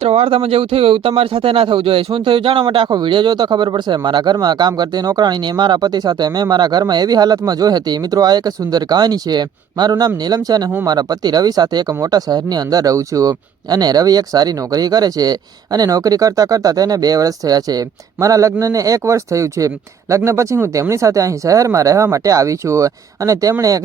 મિત્રો, વાર્તામાં જેવું થયું એવું તમારી સાથે ના થવું જોઈએ. શું થયું જાણવા માટે આખો વીડિયો જોતો ખબર પડશે. મારા ઘરમાં કામ કરતી નોકરાણીને મારા પતિ સાથે મેં મારા ઘરમાં એવી હાલતમાં જોઈ હતી. મિત્રો, આ એક સુંદર કહાની છે. મારું નામ નીલમ છે અને હું મારા પતિ રવિ સાથે એક મોટા શહેરની અંદર રહું છું. અને રવિ એક સારી નોકરી કરે છે અને નોકરી કરતાં કરતાં તેને બે વર્ષ થયા છે. મારા લગ્નને એક વર્ષ થયું છે. લગ્ન પછી હું તેમની સાથે અહીં શહેરમાં રહેવા માટે આવી છું અને તેમણે એક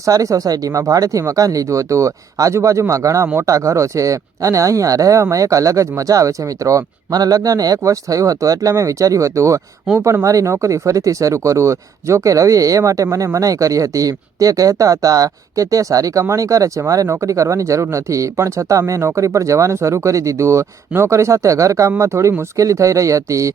સારી સોસાયટીમાં ભાડેથી મકાન લીધું હતું. આજુબાજુમાં ઘણા મોટા ઘરો છે અને અહીંયા રહેવામાં એક અલગ જ મજા આવે છે મિત્રો. મારા લગ્નને એક વર્ષ થયું હતું એટલે મેં વિચાર્યું હતું, હું પણ મારી નોકરી ફરીથી શરૂ કરું. જો કે રવિએ એ માટે મને મનાઈ કરી હતી. તે કહેતા હતા કે તે સારી કમાણી કરે છે, મારે નોકરી કરવાની જરૂર નથી. પણ છતાં મેં નોકરી પર જવાનું શરૂ કરી દીધું. નોકરી સાથે ઘરકામમાં થોડી મુશ્કેલી થઈ રહી હતી,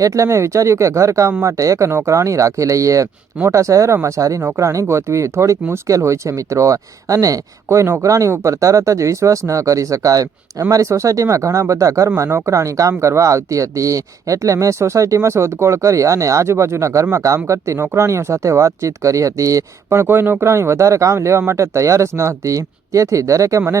એટલે મેં વિચાર્યું કે ઘરકામ માટે એક નોકરાણી રાખી લઈએ. મોટા શહેરોમાં સારી નોકરાણી ગોતવી થોડીક મુશ્કેલ હોય છે મિત્રો. અને કોઈ નોકરાણી ઉપર તરત જ વિશ્વાસ ન કરી શકાય. અમારી સોસાયટીમાં ઘણા બધા ઘરમાં નોકરાણી કામ કરવા આવતી હતી. એટલે મેં સોસાયટીમાં શોધખોળ કરી અને આજુબાજુના ઘરમાં કામ કરતી નોકરાણીઓ સાથે વાતચીત કરી હતી. પણ કોઈ નોકરાણી વધારે કામ લેવા માટે તૈયાર જ ન હતી. તેથી દરેકે મને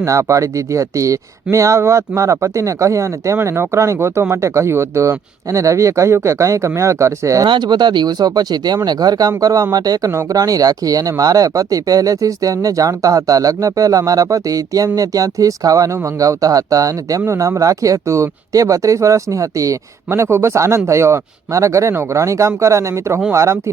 ના પાડી દીધી હતી. મેં આ વાત મારા પતિને કહી અને તેમણે નોકરાણી ગોતવા માટે કહ્યું હતું. અને રવિએ કહ્યું કે કંઈક મેળ કરશે. ઘણા જ બધા દિવસો પછી તેમણે ઘરકામ કરવા માટે એક નોકરાણી રાખી અને મારા પતિ પહેલેથી જ તેમને જાણતા હતા. લગ્ન પહેલા મારા પતિ તેમને ત્યાંથી જ ખાવાનું મંગાવતા હતા અને તેમનું નામ રાખી હતું. તે બત્રીસ વર્ષની હતી. મને ખૂબ જ આનંદ થયો. મારા ઘરે નોકરાણી કામ કરે અને મિત્રો, હું આરામથી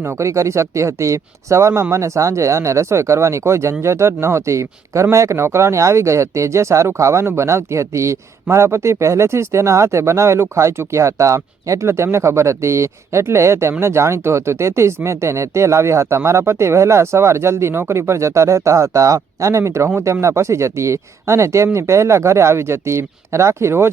નોકરી કરી શકતી હતી. સવારમાં મને સાંજે અને રસોઈ કરવાની કોઈ ઝંઝટ જ નહોતી. ઘરમાં એક નોકરાણી આવી ગઈ હતી જે સારું ખાવાનું બનાવતી હતી. મારા પતિ પહેલેથી જ તેના હાથે બનાવેલું ખાઈ ચૂક્યા હતા, એટલે તેમને ખબર હતી. એટલે એ તેમને જાણીતું હતું. તેથી જ મેં તેને તે લાવ્યા હતા. મારા પતિ વહેલા સવાર જલ્દી નોકરી પર જતા રહેતા હતા. અને મિત્રો, હું તેમના પછી જતી અને તેમની પહેલાં ઘરે આવી જતી. રાખી રોજ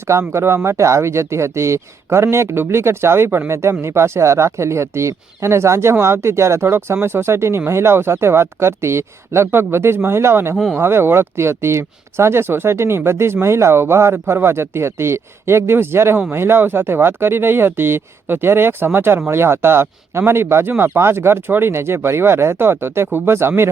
કામ કરવા માટે આવી જતી હતી. ઘરની એક ડુપ્લિકેટ ચાવી પણ મેં તેમની પાસે રાખેલી હતી. અને સાંજે હું આવતી ત્યારે થોડોક સમય સોસાયટીની મહિલાઓ સાથે વાત કરતી. લગભગ બધી જ મહિલાઓને હું હવે ઓળખતી હતી. સાંજે સોસાયટીની બધી જ મહિલાઓ બહાર ફરવા જતી હતી. એક દિવસ જ્યારે હું મહિલાઓ સાથે વાત કરી રહી હતી, તો ત્યારે એક સમાચાર મળ્યા હતા. અમારી બાજુમાં પાંચ ઘર છોડીને જે પરિવાર રહેતો હતો, તે ખૂબ જ અમીર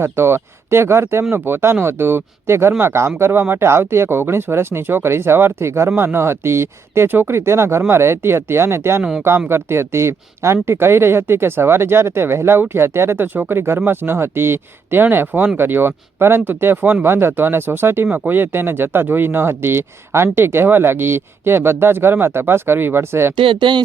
હતો. તે ઘર તેમનું પોતાનું હતું. તે ઘરમાં કામ કરવા માટે આવતી એક ઓગણીસ વર્ષની છોકરી સવારથી ઘરમાં ન હતી. તે છોકરી તેના ઘરમાં રહેતી હતી અને ત્યાંનું કામ કરતી હતી. આંટી કહી રહી હતી કે સવારે જ્યારે તે વહેલા ઉઠ્યા ત્યારે તો છોકરી ઘરમાં જ ન હતી. તેણે ફોન કર્યો, પરંતુ તે ફોન બંધ હતો અને સોસાયટીમાં કોઈએ તેને જતા જોઈ ન હતી. આંટી કહેવા લાગી કે બધા જ ઘરમાં તપાસ કરવી પડશે. તે તેની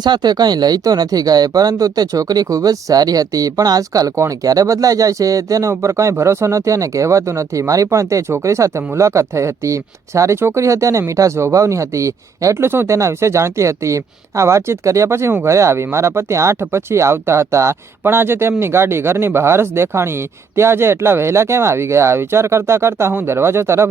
સાથે કંઈ લઈ તો નથી ગયે, પરંતુ તે છોકરી ખૂબ જ સારી હતી. પણ આજકાલ કોણ ક્યારે બદલાઈ જાય છે? તેના ઉપર કંઈ ભરોસો નથી અને કહેવાતું નથી. મારી પણ તે છોકરી સાથે મુલાકાત થઈ હતી. સારી છોકરી હતી અને મીઠા સ્વભાવની હતી. એટલું શું તેના વિશે જાણતી હતી. આ વાતચીત કર્યા પછી હું ઘરે આવી. મારા પતિ આઠ પછી આવતા હતા. પણ આજે તેમની ગાડી ઘરની બહાર જ દેખાણી. તે આજે એટલા વહેલા કેમ આવી ગયા? વિચાર કરતાં કરતાં હું દરવાજો તરફ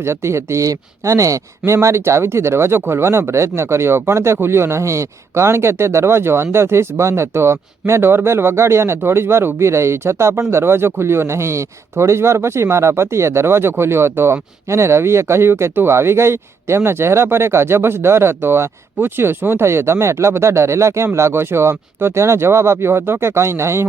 જતી હતી. અને મેં મારી ચાવીથી દરવાજો ખોલવાનો પ્રયત્ન કર્યો, પણ તે ખુલ્યો નહીં, કારણ કે તે દરવાજો અંદરથી જ બંધ હતો. મેં ડોરબેલ વગાડી અને થોડી જ વાર ઊભી રહી. છતાં પણ દરવાજો ખુલ્યો નહીં. થોડી જ વાર પછી મારા પતિએ દરવાજો ખોલ્યો હતો. અને રવિએ કહ્યું કે તું આવી ગઈ? તેમના ચહેરા પર એક અજબ જ ડર હતો. પૂછ્યું, શું થયું? તમે એટલા બધા ડરેલા કેમ લાગો છો? તો તેણે જવાબ આપ્યો હતો કે, કંઈ નહીં,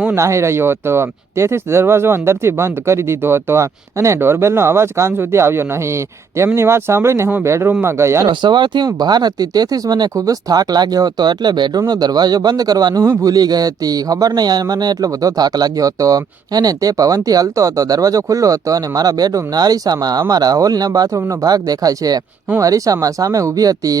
હું નાહી રહ્યો હતો. તેથી દરવાજો અંદરથી બંધ કરી દીધો હતો અને ડોરબેલનો અવાજ કાન સુધી આવ્યો નહીં. તેમની વાત સાંભળીને હું બેડરૂમમાં અને સવારથી હું બહાર હતી, તેથી જ મને ખૂબ જ થાક લાગ્યો હતો, એટલે બેડરૂમનો દરવાજો બંધ કરવાનું હું ભૂલી ગઈ હતી. ખબર નહીં મને એટલો બધો થાક લાગ્યો હતો. અને તે પવનથી હલતો હતો. દરવાજો ખુલ્લો હતો અને મારા બેડરૂમના અરીસામાં અમારા હોલના બાથરૂમનો ભાગ દેખાય છે. હું અરીસામાં સામે ઊભી હતી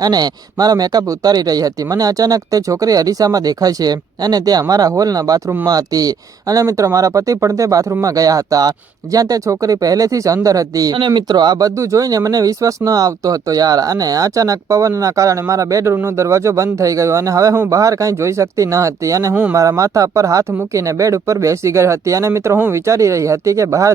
અને મારો મેકઅપ ઉતારી રહી હતી. મને અચાનક તે છોકરી અરીસામાં દેખાય છે. અને તે અમારા હોલના બાથરૂમમાં હતી. અને મિત્રો, મારા પતિ પણ તે બાથરૂમમાં ગયા હતા, જ્યાં તે છોકરી પહેલેથી જ અંદર હતી. અને મિત્રો, આ બધું જોઈને મને વિશ્વાસ ન આવતો હતો યાર. અને અચાનક પવનના કારણે મારા બેડરૂમનો દરવાજો બંધ થઈ ગયો અને હવે હું બહાર કાંઈ જોઈ શકતી ન હતી. અને હું મારા માથા પર હાથ મૂકીને બેડ ઉપર બેસી ગઈ હતી. અને મિત્રો, હું વિચારી રહી હતી કે બહાર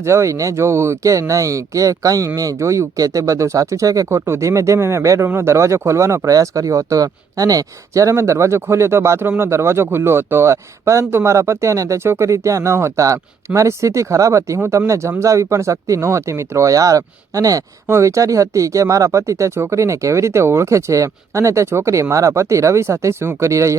જઈને જોવું કે નહીં, કે કંઈ મેં જોયું કે તે બધું સાચું છે કે ખોટું. ધીમે ધીમે મેં બેડરૂમનો દરવાજો ખોલવાનો પ્રયાસ કર્યો હતો. અને જ્યારે મેં દરવાજો ખોલ્યો તો બાથરૂમનો દરવાજો ખુલ્લો ગયેલો હતો પરંતુ મારા પતિ અને તે છોકરી ત્યાં ન હતા. મારી સ્થિતિ ખરાબ હતી. હું તમને સમજાવી પણ શકતી નહોતી મિત્રો યાર. અને હું વિચારી હતી કે મારા પતિ તે છોકરીને કેવી રીતે ઓળખે છે અને તે છોકરી મારા પતિ રવિ સાથે શું કરી રહી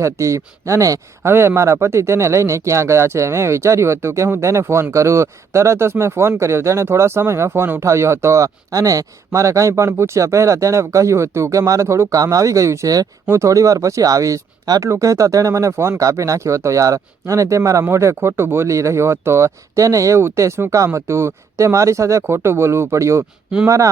હતી અને હવે મારા પતિ તેને લઈને ક્યાં ગયા છે? મેં વિચાર્યું હતું કે હું તેને ફોન કરું. તરત જ મેં ફોન કર્યો. તેણે થોડા સમયમાં ફોન ઉઠાવ્યો હતો અને મારે કંઈ પણ પૂછ્યા પહેલાં તેણે કહ્યું હતું કે મારે થોડું કામ આવી ગયું છે. હું થોડી વાર પછી આવીશ. આટલું કહેતા તેણે મને ફોન કાપી નાખ્યો હતો યાર. અને તે મારા મોઢે ખોટું બોલી રહ્યો હતો. તેને એવું તે શું કામ હતું? તે મારી સાથે ખોટું બોલવું પડ્યું. હું મારા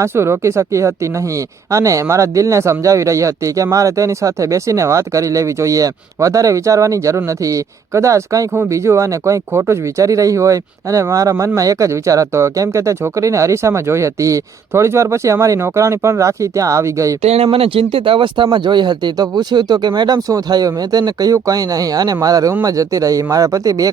આંસુ રોકી શકી હતી નહીં અને મારા દિલને સમજાવી રહી હતી કે મારે તેની સાથે બેસીને વાત કરી લેવી જોઈએ. વધારે વિચારવાની જરૂર નથી. કદાચ કંઈક હું બીજું અને કંઈક ખોટું જ વિચારી રહી હોય અને મારા મનમાં એક જ વિચાર હતો, કેમ કે તે છોકરીને અરીસામાં જોઈ હતી. થોડી વાર પછી અમારી નોકરાણી પણ રાખી ત્યાં આવી ગઈ. તેણે મને ચિંતિત અવસ્થામાં જોઈ હતી તો પૂછ્યું હતું કે, મેડમ, શું થયું? મેં તેને કહ્યું કંઈ નહીં અને મારા રૂમમાં જતી રહી. મારા પતિ બે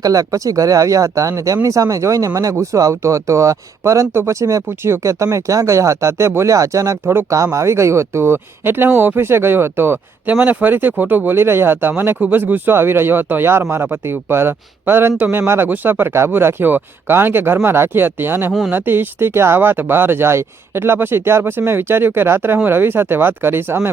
કલાક પછી ઘરે આવ્યા હતા અને તેમની સામે જોઈને મને ગુસ્સો આવતો હતો. પરંતુ પછી મેં પૂછ્યું કે તમે ક્યાં ગયા હતા? તે બોલ્યા, અચાનક થોડું કામ આવી ગયું હતું. એટલે હું ઓફિસે ગયો હતો. તે મને ફરીથી ખોટું બોલી રહ્યા હતા. મને ખૂબ જ ગુસ્સો આવી રહ્યો હતો, યાર, મારા પતિ ઉપર. પરંતુ મેં મારા ગુસ્સા પર કાબૂ રાખ્યો, કારણ કે ઘરમાં રાખી હતી અને હું નથી ઈચ્છતી કે આ વાત બહાર જાય. એટલા પછી, ત્યાર પછી મેં વિચાર્યું કે રાત્રે હું રવિ સાથે વાત કરીશ. અમે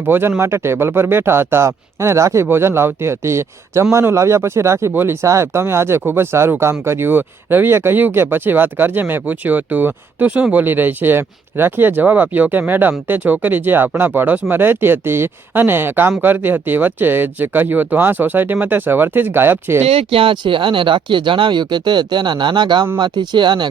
ભોજન માટે ટેબલ પર બેઠા હતા અને રાખી ભોજન લાવતી હતી. જમવાનું લાવ્યા પછી રાખી બોલી, સાહેબ, તમે આજે ખૂબ જ સારું કામ કર્યું. રવિએ કહ્યું કે પછી વાત કરજે. મેં પૂછ્યું હતું. તું શું બોલી રહી છે? રાખીએ જવાબ આપ્યો કે, મેડમ, તે છોકરી જે આપણા પડોશમાં રહેતી હતી અને કામ કરતી હતી વચ્ચે જ કહ્યું હતું. હા, સોસાયટીમાં તે સવારથી જ ગાયબ છે. તે ક્યાં છે? અને રાખીએ જણાવ્યું કે, તે તેના નાના ગામમાંથી છે અને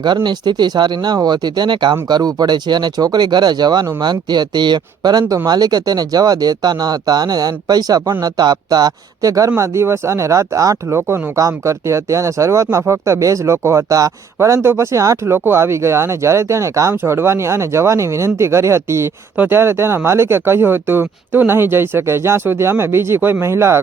ઘરની સ્થિતિ સારી ન હોવાથી તેને કામ કરવું પડે છે અને છોકરી ઘરે જવાનું માંગતી હતી. પરંતુ માલિકે તેને જવા દેતા ન હતા અને પૈસા પણ નહોતા આપતા. તે ઘરમાં દિવસ અને રાત આઠ લોકોનું કામ કરતી હતી અને શરૂઆતમાં ફક્ત બે જ લોકો હતા. પરંતુ પછી આઠ લોકો આવી ગયા અને જ્યારે તેણે કામ છોડવાની અને જવાની વિનંતી કરી હતી, તો ત્યારે તેના માલિકે કહ્યું હતું, તું નહીં જઈ શકે, જ્યાં સુધી અમે બીજી કોઈ મહિલા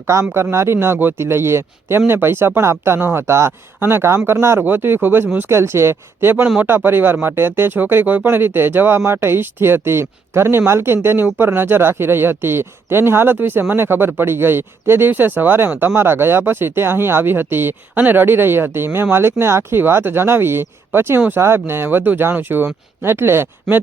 કામ કરનારી ન ગોતી લઈએ. તેમને પૈસા પણ આપતા ન હતા અને કામ કરનાર ગોતવી ખૂબ જ મુશ્કેલ છે. તે પણ મોટા પરિવાર માટે, તે છોકરી કોઈપણ રીતે જવા માટે ઈચ્છતી હતી. ઘરની માલકીન તેની ઉપર નજર રાખી રહી હતી. તેની હાલત વિશે મને ખબર પડી ગઈ. તે દિવસે સવારે તમારા ગયા પછી તે અહીં આવી હતી અને રડી રહી હતી. મેં માલિકને આખી વાત જણાવી. પછી હું સાહેબને વધુ જાણું છું. એટલે મેં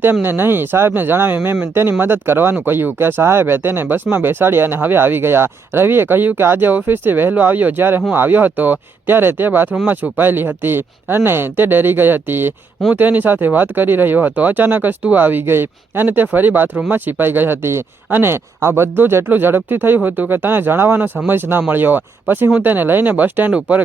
તેમને નહીં, સાહેબને જણાવ્યું, મેં તેની મદદ કરવાનું કહ્યું કે સાહેબે તેને બસમાં બેસાડી અને હવે આવી ગયા. રવિએ કહ્યું કે આજે ઓફિસથી વહેલો આવ્યો, જ્યારે હું આવ્યો હતો, ત્યારે તે બાથરૂમમાં છુપાયેલી હતી અને તે ડરી ગઈ હતી. હું તેની સાથે વાત કરી રહ્યો હતો, અચાનક જ તું આવી ગઈ અને તે ફરી બાથરૂમમાં છીપાઈ ગઈ હતી. અને આ બધું જ એટલું ઝડપથી થયું હતું કે તને જણાવવાનો સમય ના મળ્યો. પછી હું તેને લઈને બસ સ્ટેન્ડ ઉપર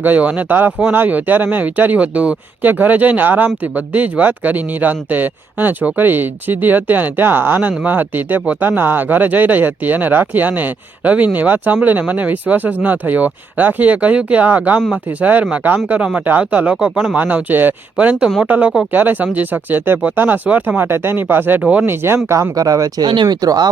ગયો અને તારા ફોન આવ્યો ત્યારે મેં વિચાર્યું હતું કે ઘરે જઈને આરામથી બધી જ વાત કરી નિરાંતે. અને છોકરી સીધી હતી અને ત્યાં આનંદમાં હતી. તે પોતાના ઘરે જઈ રહી હતી અને રાખી અને રવિની વાત સાંભળીને મને વિશ્વાસ જ ન થયો. રાખીએ કહ્યું કે આ ગામમાંથી શહેરમાં કામ કરવા માટે આવતા લોકો પણ માનવ છે, પરંતુ મોટા લોકો ક્યારે સમજી શકશે. તે પોતાના સ્વાર્થ માટે તેની પાસે ઢોરની જેમ કામ કરાવે છે. અને મિત્રો, આ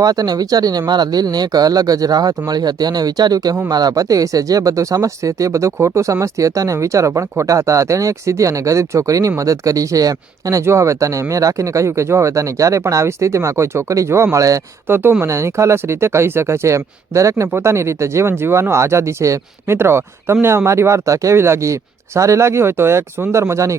વાતને વિચારીને મારા દિલને એક અલગ જ રાહત મળી હતી અને વિચાર્યું કે હું મારા પતિ વિશે જે બધું સમજતી તે બધું ખોટું સમજતી હતા અને વિચારો પણ ખોટા હતા. તેણે એક સીધી અને ગરીબ છોકરીની મદદ કરી છે. અને જો હવે તને મેં રાખીને કહ્યું કે જો હવે તને ક્યારે પણ આવી સ્થિતિમાં કોઈ છોકરી જોવા મળે, તો તું મને નિખાલસ રીતે કહી શકે છે. દરેકને પોતાની રીતે જીવન જીવવાનો આઝાદી છે. મિત્રો, તમને મારી વાર્તા કેવી લાગી? સારી લાગી હોય તો એક સુંદર મજાની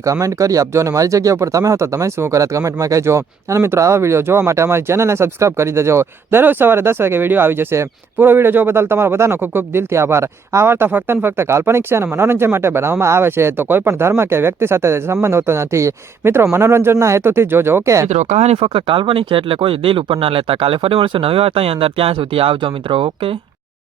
કમેન્ટ કરી આપજો અને મારી જગ્યા ઉપર તમે હો તો તમે શું કરત કમેન્ટમાં કહેજો. અને મિત્રો, આવા વીડિયો જોવા માટે અમારી ચેનલને સબસ્ક્રાઈબ કરી દેજો. દરરોજ સવારે દસ વાગે વીડિયો આવી જશે. પૂરો વીડિયો જોવા બદલ તમારા બધાનો ખૂબ ખૂબ દિલથી આભાર. આ વાર્તા ફક્ત ને ફક્ત કાલ્પનિક છે અને મનોરંજન માટે બનાવવામાં આવે છે. તો કોઈ પણ ધર્મ કે વ્યક્તિ સાથે સંબંધ હોતો નથી. મિત્રો, મનોરંજનના હેતુથી જોજો, ઓકે? મિત્રો, કહાની ફક્ત કાલ્પનિક છે એટલે કોઈ દિલ ઉપર ના લેતા. કાલે ફરી મળશું નવી વાર્તાની અંદર. ત્યાં સુધી આવજો મિત્રો, ઓકે?